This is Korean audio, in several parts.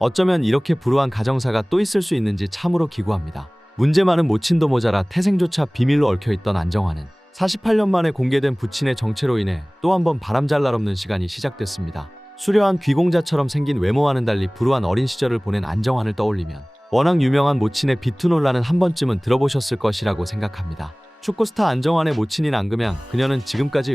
어쩌면 이렇게 불우한 가정사가 또 있을 수 있는지 참으로 기구합니다. 문제 많은 모친도 모자라 태생조차 비밀로 얽혀있던 안정화는 48년 만에 공개된 부친의 정체로 인해 또 한 번 바람잘 날 없는 시간이 시작됐습니다. 수려한 귀공자처럼 생긴 외모와는 달리 불우한 어린 시절을 보낸 안정환을 떠올리면 워낙 유명한 모친의 비투 논란은 한 번쯤은 들어보셨을 것이라고 생각합니다. 축구스타 안정환의 모친인 안금양, 그녀는 지금까지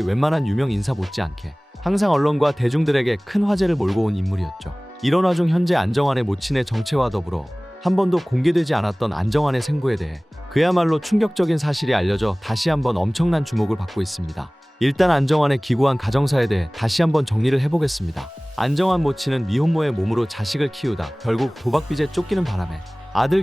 웬만한 유명 인사 못지않게 항상 언론과 대중들에게 큰 화제를 몰고 온 인물이었죠. 이런 와중 현재 안정환의 모친의 정체와 더불어 한 번도 공개되지 않았던 안정환의 생부에 대해 그야말로 충격적인 사실이 알려져 다시 한번 엄청난 주목을 받고 있습니다. 일단 안정환의 기구한 가정사에 대해 다시 한번 정리를 해보겠습니다. 안정환 모친은 미혼모의 몸으로 자식을 키우다 결국 도박빚에 쫓기는 바람에 아들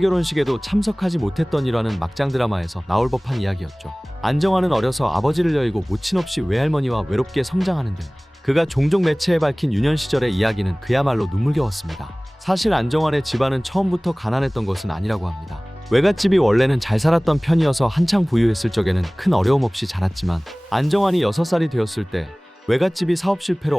결혼식에도 참석하지 못했던 일화는 막장 드라마에서 나올 법한 이야기였죠. 안정환은 어려서 아버지를 여의고 모친 없이 외할머니와 외롭게 성장하는 등 그가 종종 매체에 밝힌 유년 시절의 이야기는 그야말로 눈물겨웠습니다. 사실 안정환의 집안은 처음부터 가난했던 것은 아니라고 합니다. 외갓집이 원래는 잘 살았던 편이어서 한창 부유했을 적에는 큰 어려움 없이 자랐지만 안정환이 6살이 되었을 때 외갓집이 사업 실패로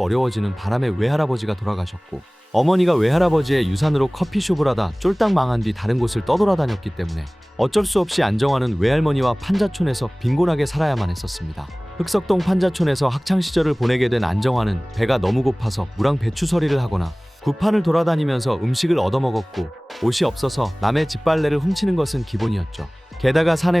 어려워지는 바람에 외할아버지가 돌아가셨고 어머니가 외할아버지의 유산으로 커피숍을 하다 쫄딱 망한 뒤 다른 곳을 떠돌아다녔기 때문에 어쩔 수 없이 안정환은 외할머니와 판자촌에서 빈곤하게 살아야만 했었습니다. 흑석동 판자촌에서 학창 시절을 보내게 된 안정환은 배가 너무 고파서 무랑 배추 서리를 하거나 구판을 돌아다니면서 음식을 얻어먹었고 옷이 없어서 남의 집빨래를 훔치는 것은 기본이었죠. 게다가 산에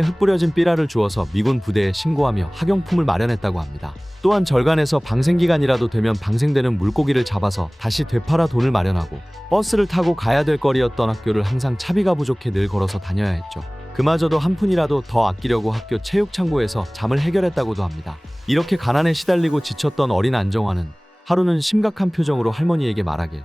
흩뿌려진 삐라를 주어서 미군 부대에 신고하며 학용품을 마련했다고 합니다. 또한 절간에서 방생기간이라도 되면 방생되는 물고기를 잡아서 다시 되팔아 돈을 마련하고 버스를 타고 가야 될 거리였던 학교를 항상 차비가 부족해 늘 걸어서 다녀야 했죠. 그마저도 한 푼이라도 더 아끼려고 학교 체육 창고에서 잠을 해결했다고도 합니다. 이렇게 가난에 시달리고 지쳤던 어린 안정환은 하루는 심각한 표정으로 할머니에게 말하길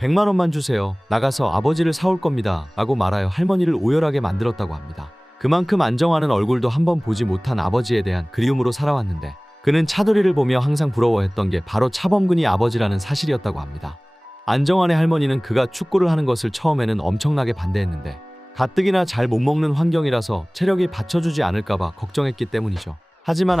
100만 원만 주세요. 나가서 아버지를 사올 겁니다. 라고 말하여 할머니를 오열하게 만들었다고 합니다. 그만큼 안정환은 얼굴도 한번 보지 못한 아버지에 대한 그리움으로 살아왔는데 그는 차돌이를 보며 항상 부러워했던 게 바로 차범근이 아버지라는 사실이었다고 합니다. 안정환의 할머니는 그가 축구를 하는 것을 처음에는 엄청나게 반대했는데 가뜩이나 잘 못 먹는 환경이라서 체력이 받쳐주지 않을까봐 걱정했기 때문이죠. 하지만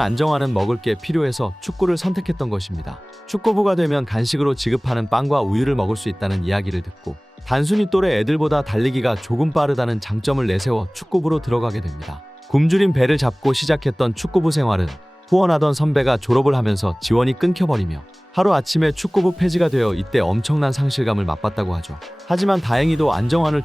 안정환은 먹을 게 필요해서 축구를 선택했던 것입니다. 축구부가 되면 간식으로 지급하는 빵과 우유를 먹을 수 있다는 이야기를 듣고 단순히 또래 애들보다 달리기가 조금 빠르다는 장점을 내세워 축구부로 들어가게 됩니다. 굶주린 배를 잡고 시작했던 축구부 생활은 후원하던 선배가 졸업을 하면서 지원이 끊겨버리며 하루 아침에 축구부 폐지가 되어 이때 엄청난 상실감을 맛봤다고 하죠. 하지만 다행히도 안정환을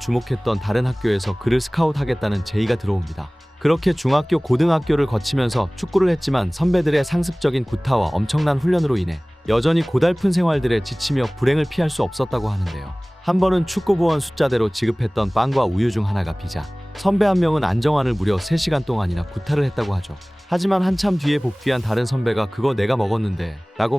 주목했던 다른 학교에서 그를 스카웃하겠다는 제의가 들어옵니다. 그렇게 중학교, 고등학교를 거치면서 축구를 했지만 선배들의 상습적인 구타와 엄청난 훈련으로 인해 여전히 고달픈 생활들에 지치며 불행을 피할 수 없었다고 하는데요. 한 번은 축구부원 숫자대로 지급했던 빵과 우유 중 하나가 비자. 선배 한 명은 안정환을 무려 3시간 동안이나 구타를 했다고 하죠. 하지만 한참 뒤에 복귀한 다른 선배가 그거 내가 먹었는데 라고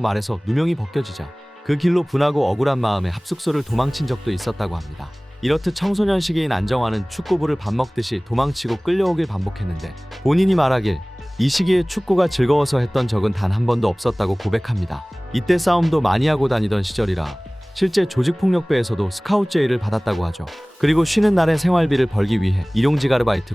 말해서 누명이 벗겨지자 그 길로 분하고 억울한 마음에 합숙소를 도망친 적도 있었다고 합니다. 이렇듯 청소년 시기인 안정환은 축구부를 밥 먹듯이 도망치고 끌려오길 반복했는데 본인이 말하길 이 시기에 축구가 즐거워서 했던 적은 단 한 번도 없었다고 고백합니다. 이때 싸움도 많이 하고 다니던 시절이라 실제 조직폭력배에서도 스카웃 제의를 받았다고 하죠. 그리고 쉬는 날에 생활비를 벌기 위해 일용직 아르바이트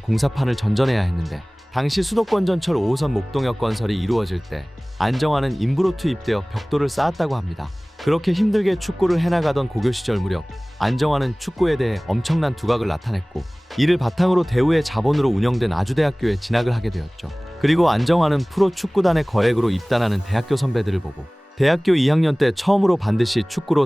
공사판을 전전해야 했는데 당시 수도권 전철 5호선 목동역 건설이 이루어질 때 안정환은 인부로 투입되어 벽돌을 쌓았다고 합니다. 그렇게 힘들게 축구를 해나가던 고교 시절 무렵 안정환은 축구에 대해 엄청난 두각을 나타냈고 이를 바탕으로 대우의 자본으로 운영된 아주대학교에 진학을 하게 되었죠. 그리고 안정환은 프로 축구단의 거액으로 입단하는 대학교 선배들을 보고 대학교 2학년 때 처음으로 반드시 축구로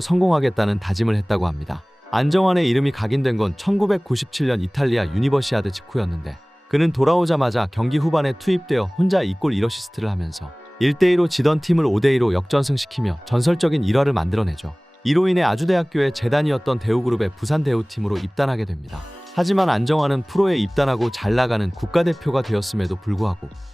성공하겠다는 다짐을 했다고 합니다. 안정환의 이름이 각인된 건 1997년 이탈리아 유니버시아드 직후였는데 그는 돌아오자마자 경기 후반에 투입되어 혼자 이골 1어시스트를 하면서 1대2로 지던 팀을 5대2로 역전승시키며 전설적인 일화를 만들어내죠. 이로 인해 아주대학교의 재단이었던 대우그룹의 부산 대우팀으로 입단하게 됩니다. 하지만 안정환은 프로에 입단하고 잘 나가는 국가대표가 되었음에도 불구하고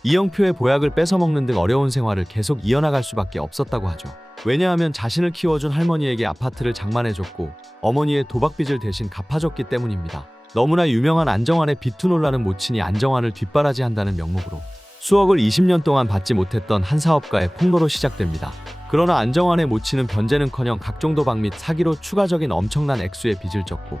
이영표의 보약을 뺏어먹는 등 어려운 생활을 계속 이어나갈 수밖에 없었다고 하죠. 왜냐하면 자신을 키워준 할머니에게 아파트를 장만해줬고 어머니의 도박빚을 대신 갚아줬기 때문입니다. 너무나 유명한 안정환의 비투 논란은 모친이 안정환을 뒷바라지한다는 명목으로 수억을 20년 동안 받지 못했던 한 사업가의 폭로로 시작됩니다. 그러나 안정환의 모친은 변제는커녕 각종 도박 및 사기로 추가적인 엄청난 액수의 빚을 졌고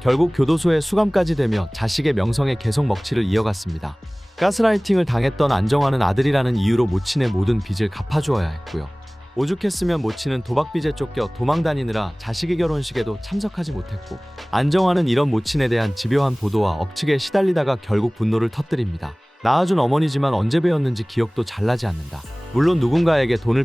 결국 교도소에 수감까지 되며 자식의 명성에 계속 먹칠을 이어갔습니다. 가스라이팅을 당했던 안정환은 아들이라는 이유로 모친의 모든 빚을 갚아주어야 했고요. 오죽했으면 모친은 도박빚에 쫓겨 도망 다니느라 자식의 결혼식에도 참석하지 못했고 안정환은 이런 모친에 대한 집요한 보도와 억측에 시달리다가 결국 분노를 터뜨립니다. 낳아준 어머니지만 언제 배웠는지 기억도 잘 나지 않는다. 물론 누군가에게 돈을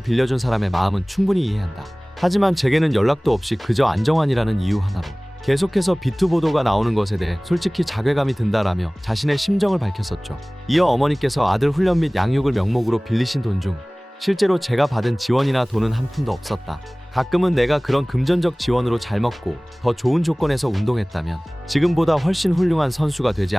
빌려준 사람의 마음은 충분히 이해한다. 하지만 제게는 연락도 없이 그저 안정환이라는 이유 하나로 계속해서 비투 보도가 나오는 것에 대해 솔직히 자괴감이 든다라며 자신의 심정을 밝혔었죠. 이어 어머니께서 아들 훈련 및 양육을 명목으로 빌리신 돈 중 실제로 제가 받은 지원이나 돈은 한 푼도 없었다. 가끔은 내가 그런 금전적 지원으로 잘 먹고 더 좋은 조건에서 운동했다면 지금보다 훨씬 훌륭한 선수가 되지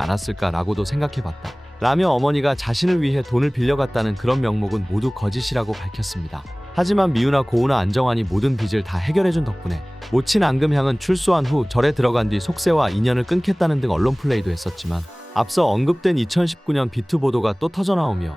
않았을까라고도 생각해봤다. 라며 어머니가 자신을 위해 돈을 빌려갔다는 그런 명목은 모두 거짓이라고 밝혔습니다. 하지만 미우나 고우나 안정환이 모든 빚을 다 해결해준 덕분에 모친 앙금향은 출소한 후 절에 들어간 뒤 속세와 인연을 끊겠다는 등 언론 플레이도 했었지만 앞서 언급된 2019년 비투 보도가 또 터져나오며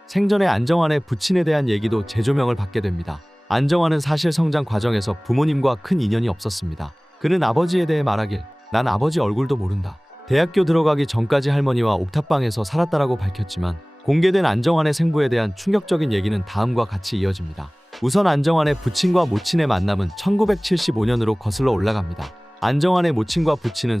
생전에 안정환의 부친에 대한 얘기도 재조명을 받게 됩니다. 안정환은 사실 성장 과정에서 부모님과 큰 인연이 없었습니다. 그는 아버지에 대해 말하길 난 아버지 얼굴도 모른다. 대학교 들어가기 전까지 할머니와 옥탑방에서 살았다라고 밝혔지만 공개된 안정환의 생부에 대한 충격적인 얘기는 다음과 같이 이어집니다. 우선 안정환의 부친과 모친의 만남은 1975년으로 거슬러 올라갑니다. 안정환의 모친과 부친은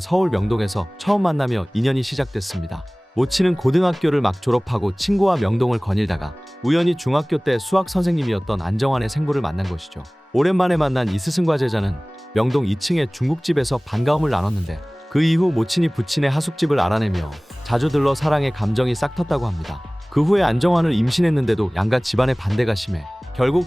서울 명동에서 처음 만나며 인연이 시작됐습니다. 모친은 고등학교를 막 졸업하고 친구와 명동을 거닐다가 우연히 중학교 때 수학 선생님이었던 안정환의 생부를 만난 것이죠. 오랜만에 만난 이스승과 제자는 명동 2층의 중국집에서 반가움을 나눴는데 그 이후 모친이 부친의 하숙집을 알아내며 자주 들러 사랑의 감정이 싹 텄다고 합니다. 그 후에 안정환을 임신했는데도 양가 집안의 반대가 심해 결국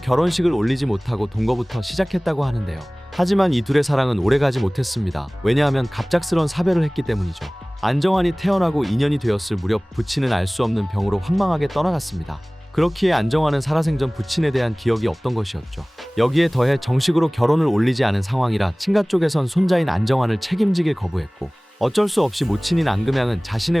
결혼식을 올리지 못하고 동거부터 시작했다고 하는데요. 하지만 이 둘의 사랑은 오래가지 못했습니다. 왜냐하면 갑작스런 사별을 했기 때문이죠. 안정환이 태어나고 2년이 되었을 무렵 부친은 알 수 없는 병으로 황망하게 떠나갔습니다. 그렇기에 안정환은 살아생전 부친에 대한 기억이 없던 것이었죠. 여기에 더해 정식으로 결혼을 올리지 않은 상황이라 친가 쪽에선 손자인 안정환을 책임지길 거부했고 어쩔 수 없이 모친인 안금양은 자신의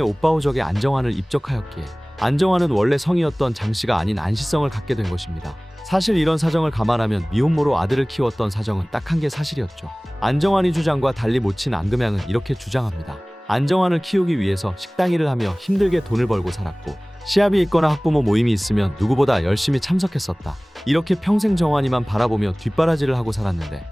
오빠 호적에 안정환을 입적하였기에 안정환은 원래 성이었던 장씨가 아닌 안시성을 갖게 된 것입니다. 사실 이런 사정을 감안하면 미혼모로 아들을 키웠던 사정은 딱한게 사실이었죠. 안정환이 주장과 달리 모친 안금양은 이렇게 주장합니다. 안정환을 키우기 위해서 식당 일을 하며 힘들게 돈을 벌고 살았고 시합이 있거나 학부모 모임이 있으면 누구보다 열심히 참석했었다. 이렇게 평생 정환이만 바라보며 뒷바라지를 하고 살았는데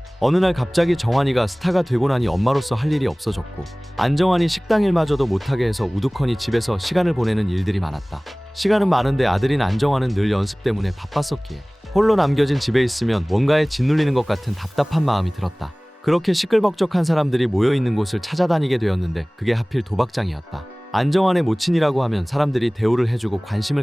어느 날 갑자기 정환이가 스타가 되고 나니 엄마로서 할 일이 없어졌고 안정환이 식당 일마저도 못하게 해서 우두커니 집에서 시간을 보내는 일들이 많았다. 시간은 많은데 아들인 안정환은 늘 연습 때문에 바빴었기에 홀로 남겨진 집에 있으면 뭔가에 짓눌리는 것 같은 답답한 마음이 들었다. 그렇게 시끌벅적한 사람들이 모여 있는 곳을 찾아다니게 되었는데 그게 하필 도박장이었다. 안정환의 모친이라고 하면 사람들이 대우를 해주고 관심을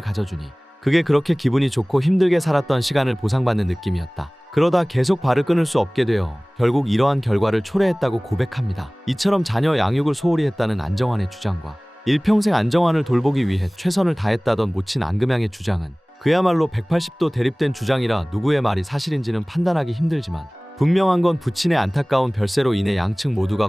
가져주니 그게 그렇게 기분이 좋고 힘들게 살았던 시간을 보상받는 느낌이었다. 그러다 계속 발을 끊을 수 없게 되어 결국 이러한 결과를 초래했다고 고백합니다. 이처럼 자녀 양육을 소홀히 했다는 안정환의 주장과 일평생 안정환을 돌보기 위해 최선을 다했다던 모친 안금양의 주장은 그야말로 180도 대립된 주장이라 누구의 말이 사실인지는 판단하기 힘들지만 분명한 건 부친의 안타까운 별세로 인해 양측 모두가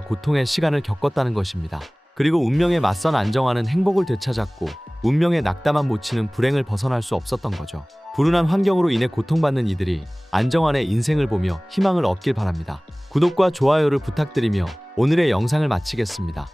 고통의 시간을 겪었다는 것입니다. 그리고 운명에 맞선 안정환은 행복을 되찾았고 운명에 낙담한 모친은 불행을 벗어날 수 없었던 거죠. 불운한 환경으로 인해 고통받는 이들이 안정환의 인생을 보며 희망을 얻길 바랍니다. 구독과 좋아요를 부탁드리며 오늘의 영상을 마치겠습니다.